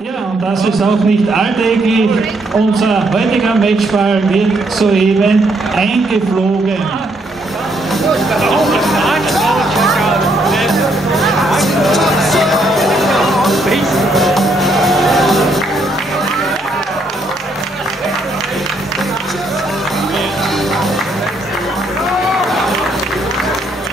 Ja, und das ist auch nicht alltäglich. Unser heutiger Matchball wird soeben eingeflogen.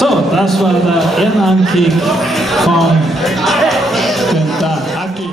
So, das war der Ehrenamtkick von Günther Hackel.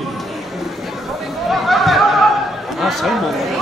Ah,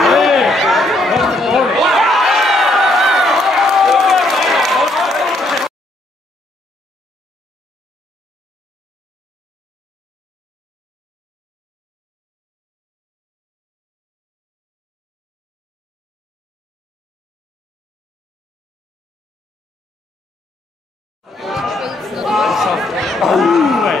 Oh, ej.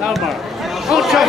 Dalmar. Oczaj.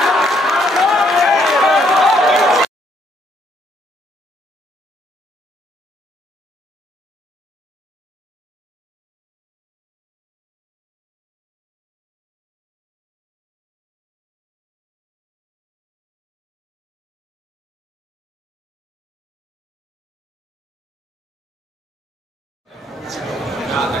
Maar.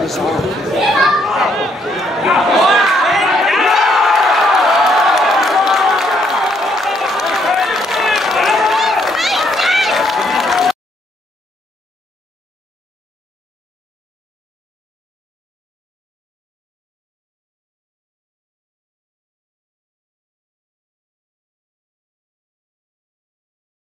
Goed zo,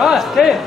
Ah, damn.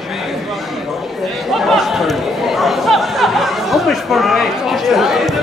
Vamos por rechts.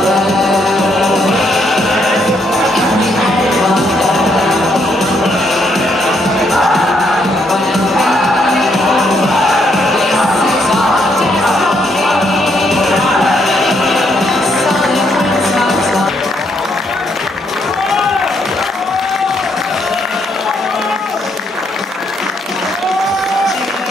Bye.